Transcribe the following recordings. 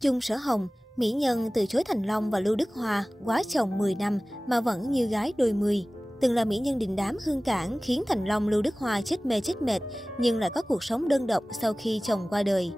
Chung Sở Hồng, mỹ nhân từ chối Thành Long và Lưu Đức Hoa, quá chồng 10 năm mà vẫn như gái đôi mươi. Từng là mỹ nhân đình đám hương cảng khiến Thành Long Lưu Đức Hoa chết mê chết mệt, nhưng lại có cuộc sống đơn độc sau khi chồng qua đời.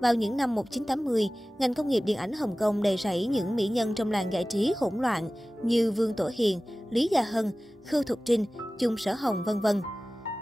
Vào những năm 1980, ngành công nghiệp điện ảnh Hồng Kông đầy rẫy những mỹ nhân trong làng giải trí hỗn loạn như Vương Tổ Hiền, Lý Gia Hân, Khưu Thục Trinh, Chung Sở Hồng vân vân.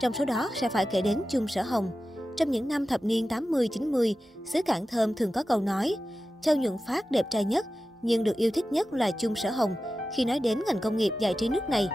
Trong số đó sẽ phải kể đến Chung Sở Hồng. Trong những năm thập niên 80-90, xứ Cảng Thơm thường có câu nói, Châu Nhuận Phát đẹp trai nhất, nhưng được yêu thích nhất là Chung Sở Hồng khi nói đến ngành công nghiệp giải trí nước này.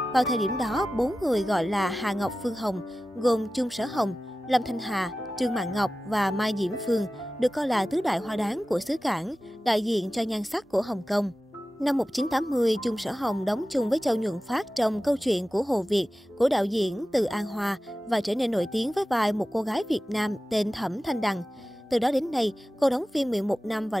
Vào thời điểm đó, bốn người gọi là Hà Ngọc Phương Hồng, gồm Chung Sở Hồng, Lâm Thanh Hà, Trương Mạn Ngọc và Mai Diễm Phương, được coi là tứ đại hoa đáng của xứ Cảng, đại diện cho nhan sắc của Hồng Kông. Năm 1980, Chung Sở Hồng đóng chung với Châu Nhuận Phát trong câu chuyện của Hồ Việt của đạo diễn Từ An Hòa và trở nên nổi tiếng với vai một cô gái Việt Nam tên Thẩm Thanh Đằng. Từ đó đến nay, cô đóng phim 11 năm và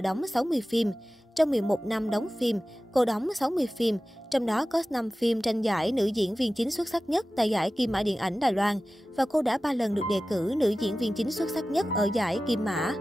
đóng 60 phim. Trong 11 năm đóng phim, cô đóng 60 phim, trong đó có 5 phim tranh giải nữ diễn viên chính xuất sắc nhất tại giải Kim Mã Điện ảnh Đài Loan và cô đã 3 lần được đề cử nữ diễn viên chính xuất sắc nhất ở giải Kim Mã.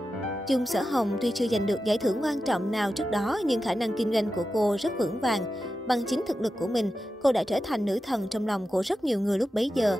Chung Sở Hồng tuy chưa giành được giải thưởng quan trọng nào trước đó nhưng khả năng kinh doanh của cô rất vững vàng. Bằng chính thực lực của mình, cô đã trở thành nữ thần trong lòng của rất nhiều người lúc bấy giờ.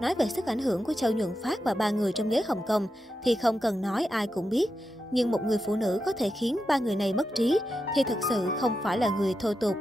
Nói về sức ảnh hưởng của Châu Nhuận Phát và ba người trong giới Hồng Kông thì không cần nói ai cũng biết. Nhưng một người phụ nữ có thể khiến ba người này mất trí thì thực sự không phải là người thô tục.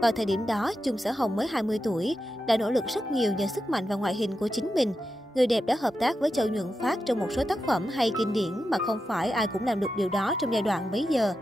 Vào thời điểm đó, Chung Sở Hồng mới 20 tuổi, đã nỗ lực rất nhiều nhờ sức mạnh và ngoại hình của chính mình. Người đẹp đã hợp tác với Châu Nhuận Phát trong một số tác phẩm hay kinh điển mà không phải ai cũng làm được điều đó trong giai đoạn bấy giờ.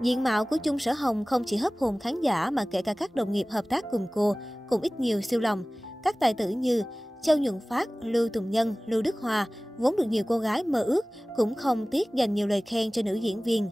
Diện mạo của Chung Sở Hồng không chỉ hấp hồn khán giả mà kể cả các đồng nghiệp hợp tác cùng cô cũng ít nhiều siêu lòng. Các tài tử như Châu Nhuận Phát, Lưu Tùng Nhân, Lưu Đức Hòa vốn được nhiều cô gái mơ ước cũng không tiếc dành nhiều lời khen cho nữ diễn viên.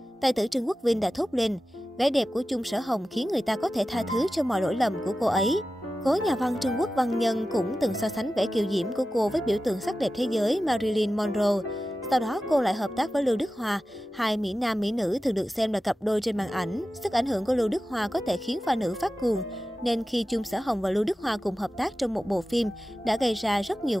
Tài tử Trương Quốc Vinh đã thốt lên, vẻ đẹp của Chung Sở Hồng khiến người ta có thể tha thứ cho mọi lỗi lầm của cô ấy. Cố nhà văn Trung Quốc Văn Nhân cũng từng so sánh vẻ kiều diễm của cô với biểu tượng sắc đẹp thế giới Marilyn Monroe. Sau đó cô lại hợp tác với Lưu Đức Hòa, hai mỹ nam mỹ nữ thường được xem là cặp đôi trên màn ảnh. Sức ảnh hưởng của Lưu Đức Hòa có thể khiến pha nữ phát cuồng, nên khi Chung Sở Hồng và Lưu Đức Hòa cùng hợp tác trong một bộ phim đã gây ra rất nhiều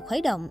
khuấy động.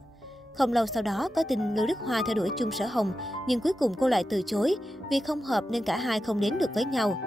Không lâu sau đó, có tin Lưu Đức Hoa theo đuổi Chung Sở Hồng, nhưng cuối cùng cô lại từ chối vì không hợp nên cả hai không đến được với nhau.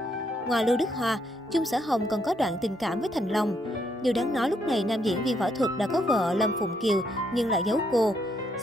Ngoài Lưu Đức Hoa, Chung Sở Hồng còn có đoạn tình cảm với Thành Long. Điều đáng nói lúc này nam diễn viên võ thuật đã có vợ Lâm Phụng Kiều nhưng lại giấu cô.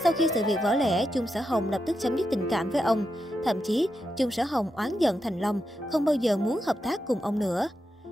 Sau khi sự việc vỡ lẽ, Chung Sở Hồng lập tức chấm dứt tình cảm với ông. Thậm chí, Chung Sở Hồng oán giận Thành Long, không bao giờ muốn hợp tác cùng ông nữa.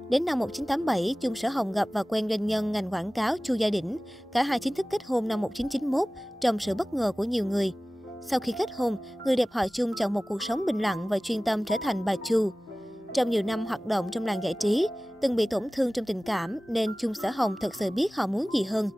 Đến năm 1987, Chung Sở Hồng gặp và quen doanh nhân ngành quảng cáo Chu Gia Đỉnh. Cả hai chính thức kết hôn năm 1991 trong sự bất ngờ của nhiều người. Sau khi kết hôn, người đẹp họ Chung chọn một cuộc sống bình lặng và chuyên tâm trở thành bà Chu. Trong nhiều năm hoạt động trong làng giải trí, từng bị tổn thương trong tình cảm nên Chung Sở Hồng thật sự biết họ muốn gì hơn.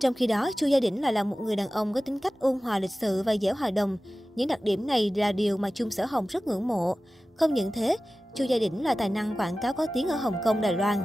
Trong khi đó, Chu Gia Đỉnh lại là một người đàn ông có tính cách ôn hòa lịch sự và dễ hòa đồng. Những đặc điểm này là điều mà Chung Sở Hồng rất ngưỡng mộ. Không những thế, Chu Gia Đỉnh là tài năng quảng cáo có tiếng ở Hồng Kông, Đài Loan.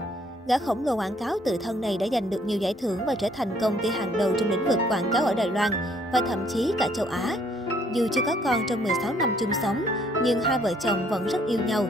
Gã khổng lồ quảng cáo tự thân này đã giành được nhiều giải thưởng và trở thành công ty hàng đầu trong lĩnh vực quảng cáo ở Đài Loan và thậm chí cả châu Á. Dù chưa có con trong 16 năm chung sống, nhưng hai vợ chồng vẫn rất yêu nhau.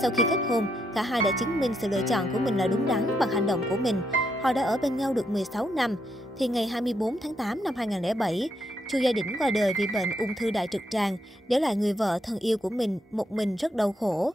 Sau khi kết hôn, cả hai đã chứng minh sự lựa chọn của mình là đúng đắn bằng hành động của mình. Họ đã ở bên nhau được 16 năm. Thì ngày 24 tháng 8 năm 2007, Chu Gia Đỉnh qua đời vì bệnh ung thư đại trực tràng, để lại người vợ thân yêu của mình một mình rất đau khổ.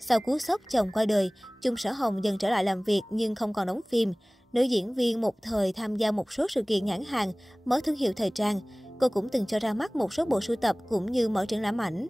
Sau cú sốc chồng qua đời, Chung Sở Hồng dần trở lại làm việc nhưng không còn đóng phim. Nữ diễn viên một thời tham gia một số sự kiện nhãn hàng, mở thương hiệu thời trang. Cô cũng từng cho ra mắt một số bộ sưu tập cũng như mở triển lãm ảnh.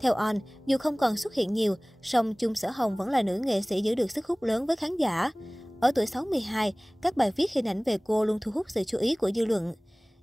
Theo On, dù không còn xuất hiện nhiều, song Chung Sở Hồng vẫn là nữ nghệ sĩ giữ được sức hút lớn với khán giả. Ở tuổi 62, các bài viết hình ảnh về cô luôn thu hút sự chú ý của dư luận.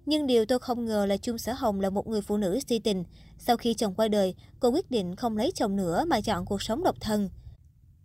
Nhưng điều tôi không ngờ là Chung Sở Hồng là một người phụ nữ si tình. Sau khi chồng qua đời, cô quyết định không lấy chồng nữa mà chọn cuộc sống độc thân.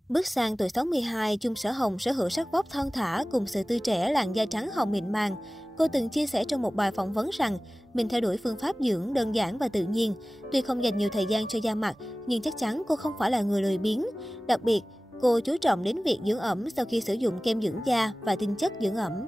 Bước sang tuổi 62, Chung Sở Hồng sở hữu sắc vóc thon thả cùng sự tươi trẻ làn da trắng hồng mịn màng. Cô từng chia sẻ trong một bài phỏng vấn rằng mình theo đuổi phương pháp dưỡng đơn giản và tự nhiên. Tuy không dành nhiều thời gian cho da mặt, nhưng chắc chắn cô không phải là người lười biếng. Đặc biệt, cô chú trọng đến việc dưỡng ẩm sau khi sử dụng kem dưỡng da và tinh chất dưỡng ẩm.